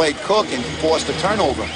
outplayed Cook and forced a turnover.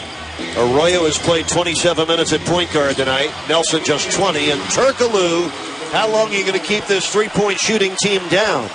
Arroyo has played 27 minutes at point guard tonight. Nelson just 20. And Turkoglu, how long are you going to keep this three-point shooting team down?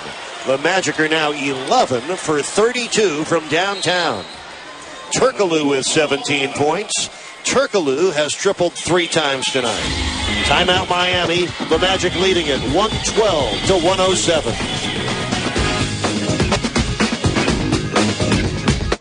The Magic are now 11 for 32 from downtown. Turkoglu with 17 points. Turkoglu has tripled three times tonight. Timeout Miami. The Magic leading it 112 to 107.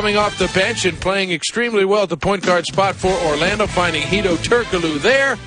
Coming off the bench and playing extremely well at the point guard spot for Orlando, finding Hedo Turkoglu there.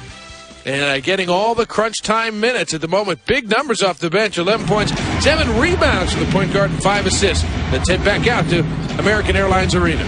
And uh, getting all the crunch time minutes at the moment. Big numbers off the bench 11 points, 7 rebounds for the point guard, and 5 assists. Let's head back out to American Airlines Arena.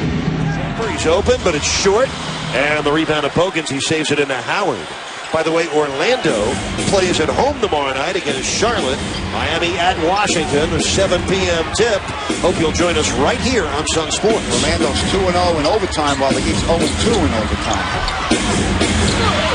He's open, but it's short. And the rebound of Bogans, he saves it into Howard. By the way, Orlando plays at home tomorrow night against Charlotte. Miami at Washington, a 7 p.m. tip. Hope you'll join us right here on Sun Sports. Orlando's 2 0 in overtime, while the Heat's 0 2 in overtime.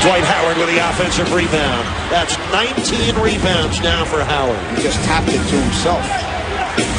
Dwight Howard with the offensive rebound. That's 19 rebounds now for Howard. He just tapped it to himself.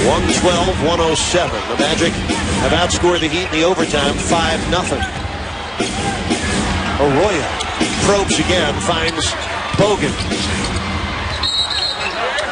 112 107. The Magic have outscored the Heat in the overtime 5 0. Arroyo probes again, finds Bogan.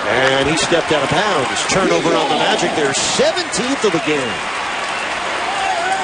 And he stepped out of bounds. Turnover on the Magic. Their 17th of the game.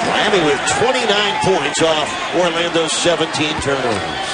Miami with 29 points off Orlando's 17 turnovers.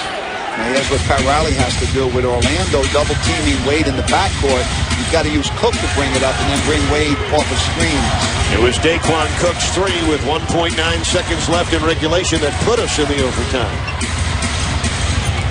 Now here's what Pat Riley has to do with Orlando double teaming Wade in the backcourt. You've got to use Cook to bring it up and then bring Wade off the screen. It was Daequan Cook's three with 1.9 seconds left in regulation that put us in the overtime.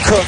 Cook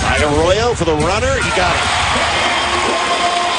by Arroyo for the runner. He got it.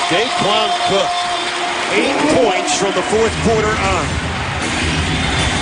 Daequan Cook, eight points from the fourth quarter on.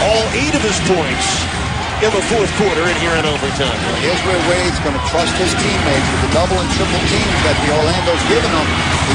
All eight of his points in the fourth quarter and here in overtime. Here's where Wade's going to trust his teammates with the double and triple teams that the Orlando's given him.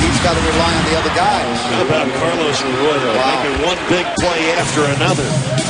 He's got to rely on the other guys. How about Carlos Arroyo wow. making one big play after another?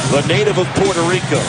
The native of Puerto Rico,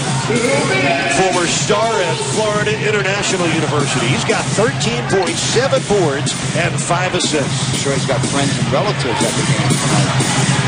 former star at Florida International University. He's got 13 points, seven boards, and five assists. I'm sure he's got friends and relatives at the game tonight.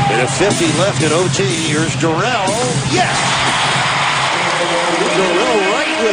Minute 50 left in OT. Here's Durrell. Yes!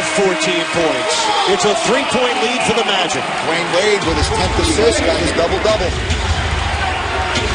With 14 points. It's a three-point lead for the Magic. Dwyane Wade with his 10th assist got his double-double.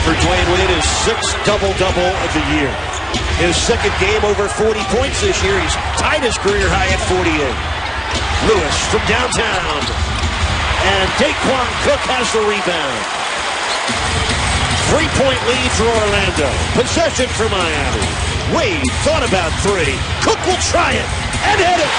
For Dwyane Wade, his sixth double-double of the year. His second game over 40 points this year. He's tied his career high at 48. Lewis from downtown. And Daequan Cook has the rebound. Three-point lead for Orlando. Possession for Miami. Wade thought about three. Cook will try it and hit it.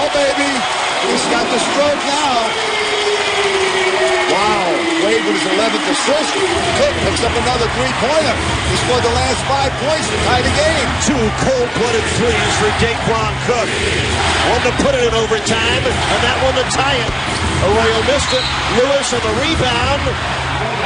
oh, baby. He's got the stroke now. Wow. Wade with his 11th assist. Cook picks up another three-pointer. He scored the last five points to tie the game. Two cold-blooded threes for Daequan Cook. One to put it in overtime, and that one to tie it. Arroyo missed it. Lewis on the rebound.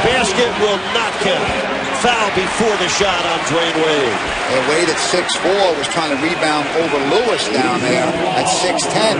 Basket will not count. Foul before the shot on Dwyane Wade. And Wade at 6'4 was trying to rebound over Lewis down there at 6'10.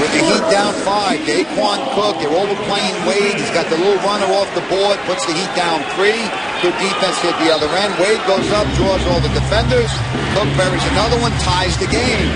With the Heat down five, Daequan Cook, they're overplaying Wade. He's got the little runner off the board, puts the Heat down three. Good defense hit the other end. Wade goes up, draws all the defenders. Cook buries another one, ties the game.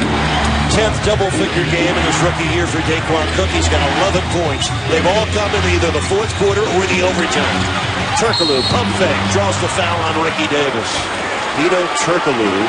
10th double-figure game in his rookie year for Daequan Cook. He's got 11 points. They've all come in either the fourth quarter or the overtime. Turkoglu, pump fake, draws the foul on Ricky Davis. Hedo Turkoglu,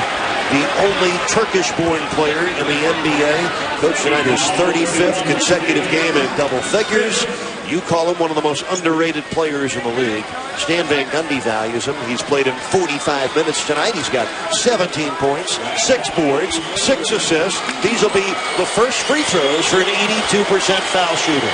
the only Turkish-born player in the NBA. Coach tonight his 35th consecutive game in double figures. You call him one of the most underrated players in the league. Stan Van Gundy values him. He's played in 45 minutes tonight. He's got 17 points, six boards, six assists. These will be the first free throws for an 82% foul shooter.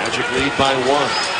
Magic lead by one.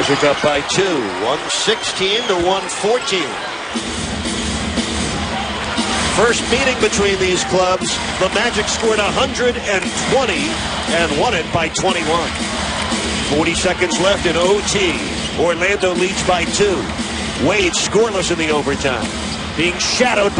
Magic up by two, 116 to 114. First meeting between these clubs, the Magic scored 120 and won it by 21. 40 seconds left in OT. Orlando leads by two. Wade scoreless in the overtime. Being shadowed by